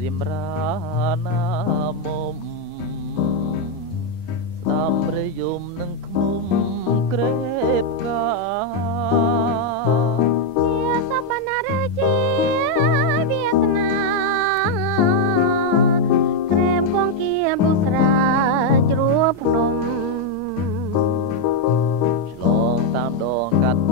ត្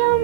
យំ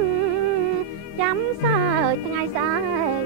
ចាំសើចថ្ងៃស្អែក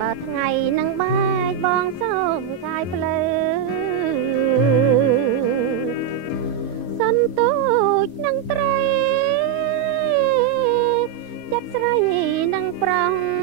បើថ្ងៃនឹងបែកបងសូមកាយភ្លើសន្ទូចនឹងត្រីចិត្តស្រីនឹងប្រង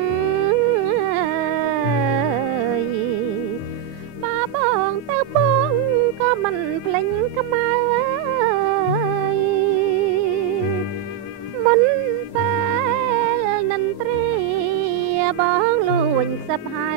សឹបហៅ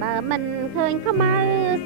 បើមិនឃើញខ្មៅ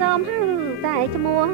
សូមហៅតែឈ្មោះ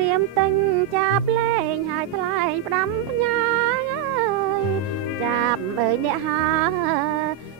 រៀមទិញចាប់លេងហើយថ្លែងផ្ដាំផ្ញើអើយចាប់អើយអ្នកហា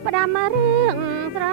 ផ្ដាំរឿងស្រ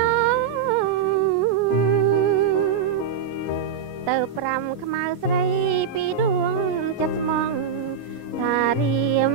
ណងទៅប្រាំខ្មៅស្រីពីដួងចិត្តស្មងថារៀម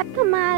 ចាត់ខ្មៅ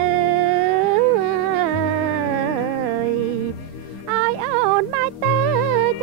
អើយអូនបាច់ទៅ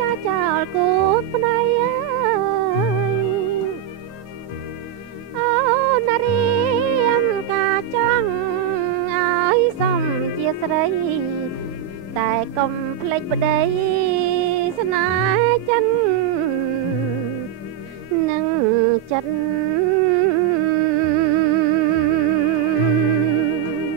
ចាចោលគូប្តីអើយអូនណារៀមការចង់អើយសំជាស្រី តែកុំភ្លេចប្តីស្នេហ៍ចិននឹងចិត្ត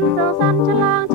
pencils up to long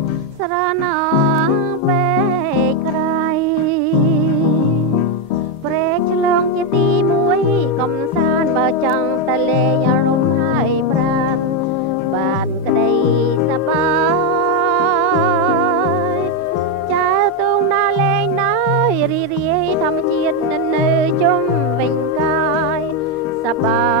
love.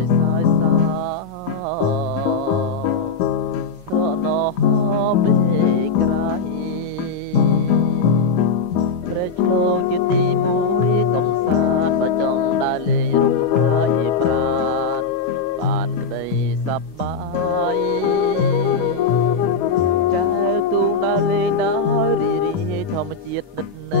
diệt đất nơ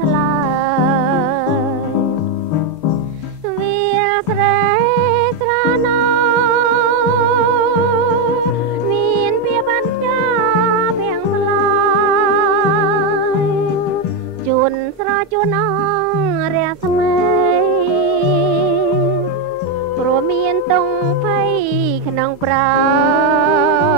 啦。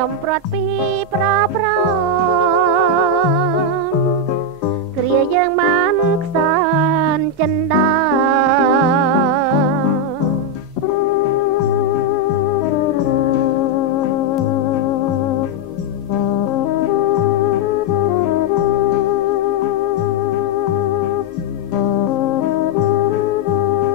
ខ្ញុំព្រាត់ពីប្រប្រោ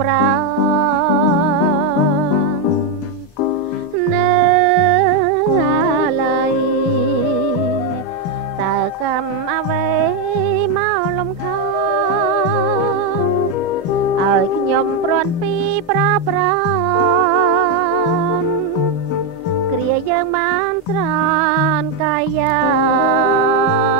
ក្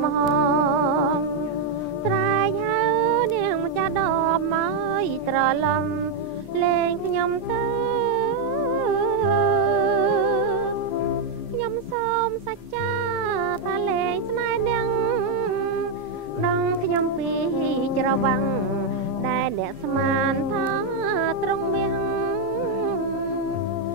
មា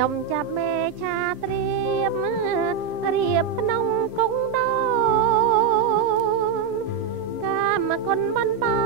ខ្ញុំចាប់មេឆាត្រៀមរៀបក្នុងគង់ដោនកម្មគុណបានបា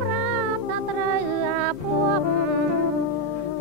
ប្រាប់ថាត្រូវអាភព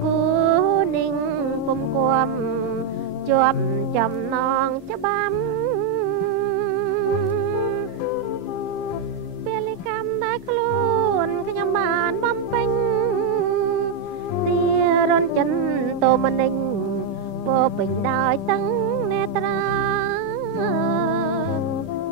គូ ninh ពុំគំជាប់ចំណងច្បាំពេ ពោពេញដោយតឹងនេត្រា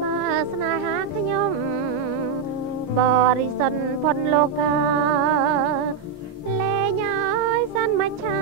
បើស្នេហាខ្ញុំបរិសុទ្ធផុតលោកាលេងឲ្យសន្មច្ឆា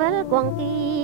វិលគង្គា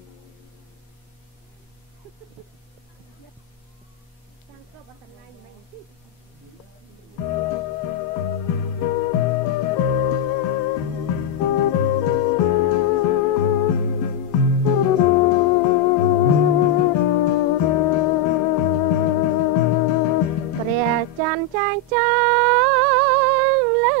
ច័ន្ទចែងចាំងលើ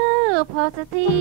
ផុសធា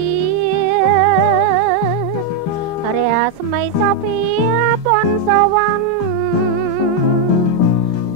រះស្មីសភាពន់សវណ្ណ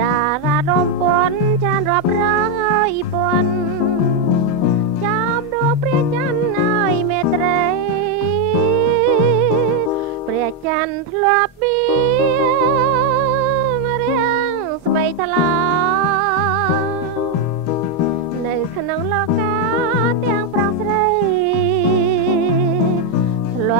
តារារំពន់ចានរាប់រយពន់ចាំដួងព្រះច័ន្ទឲ្យមេត្រីព្រះច័ន្ទធ្លាប់បៀងរាំងស្មីថ្លា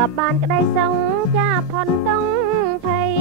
ប់បានក្តីសង្ចាផុនតុងភ័យ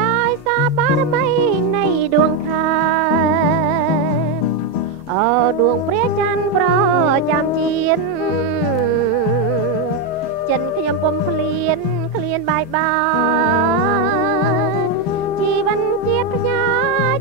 ដោយសារបារមីនៃដួងខែអូដួងព្រះច័ន្ទប្រចាំជាតិចិនខ្ញុំពុំឃ្លានឃ្លានបាយបាយជីវិនជាតិផ្ញើ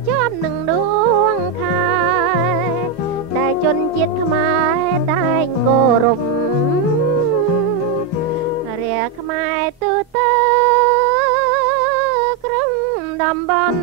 ជាប់នឹងដួងខែដែលជនជាតិខ្មែរតែងគោរពរា ខ្មែរទូទៅក្រុមតំបន់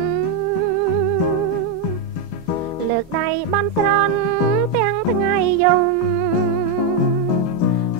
លើកដៃបន់ស្រន់ទាំងថ្ងៃយំ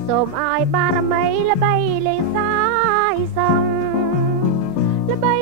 សូមឲ្យបារមីល្បីលេងសាយសំល្បី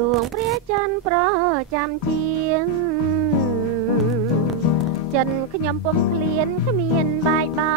ដួងព្រះច័ន្ទប្រចាំជាងចិនខ្ញុំពុំឃ្លានគ្មានបាយបា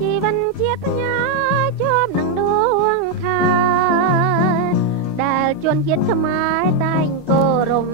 ជីវិនជាតិញាជាប់នឹងដួងខាដែលជនជាតិខ្មែរតែងគោរព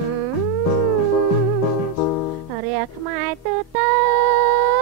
រះខ្មែរទៅទៅ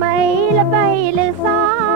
ميل بيل صعب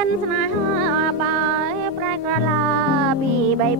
ចិនស្នេហាបាយប្រែក្រឡាពី3 4 5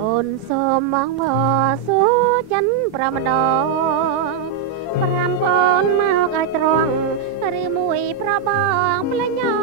អូនសូមមកមកសួរចិនប្រមដងប្រាំកូនមកឲ្យត្រង់ឬមួយប្របងផ្លញោ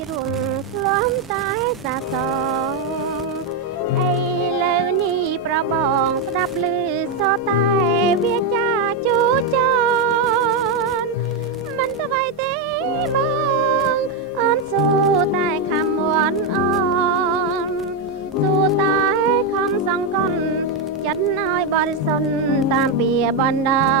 and I.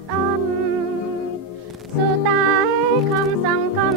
ត់អន់សូតាខំសង្កំ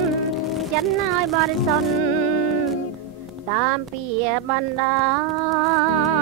ចិត្តឲ្យបរិសុទ្ធតាមពីបណ្ដា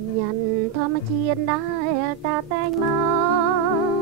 បញ្ញត្តិធម្មជាតិដែលតាតែងម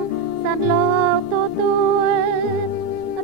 កសត្វលោកទទួល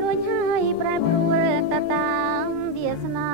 រួចហើយប្រែប្រួលទៅតាមវាសនា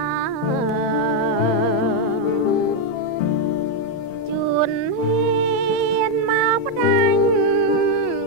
ជួនហ៊ានមកផ្ដាច់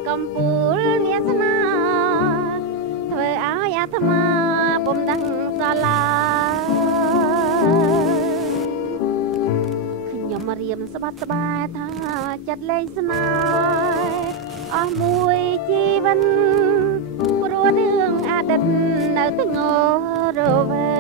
កំពូលវាសនាធ្វើឲ្យអាត្មាពុំដឹង រៀមស្បាត់ស្បែថាចិត្តលេងស្នេហ៍អស់មួយជីវិតព្រោះរឿងអតីតនៅតែងរវើ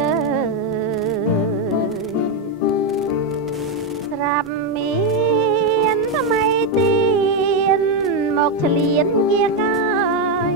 ស្រាប់មានថ្មីទៀតមកឆ្លៀនជាកាយ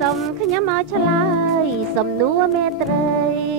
សុំខ្ញុំមកឆ្លើយសំណួរមេត្រី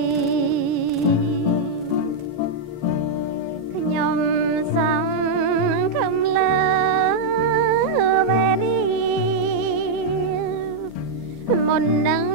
មុន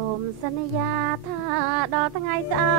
សូមសន្យាថាដល់ថ្ងៃស្អែ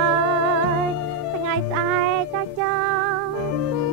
កថ្ងៃស្អែកក៏ចង់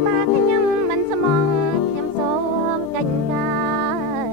បើខ្ញុំមិនស្មងខ្ញុំសូមកិច្ចការ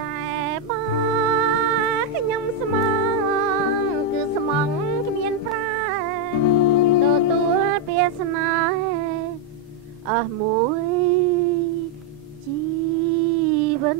តែបើខ្ញុំស្មងគឺស្មងគ្មានប្រាទទួលពាក្យស្នេហ៍អស់មួយជីវិត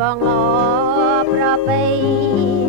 បងឡប្របីចិ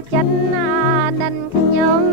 ចាស់ចិនអាណិនខ្ញុំ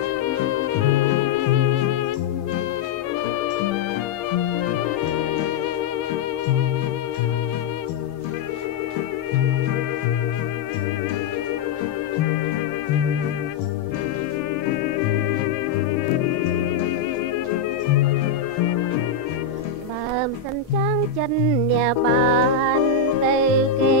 ចាំងចិនអ្នកបានទៅគេ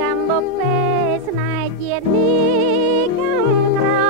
កម្ពុជាស្នេហ៍ជាតិនេះខាងក្រៅ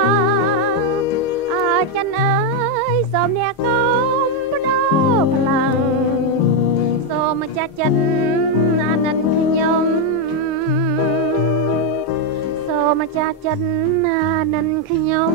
អើចិនអើយសូមអ្នកកុំបដោផ្លាំងសូមម្ចាស់ចិនអាណិតខ្ញុំសូមម្ចាស់ចិនអាណិតខ្ញុំ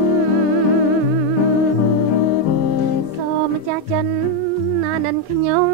សូមម្ចាស់ចិនណា និនខ្ញុំ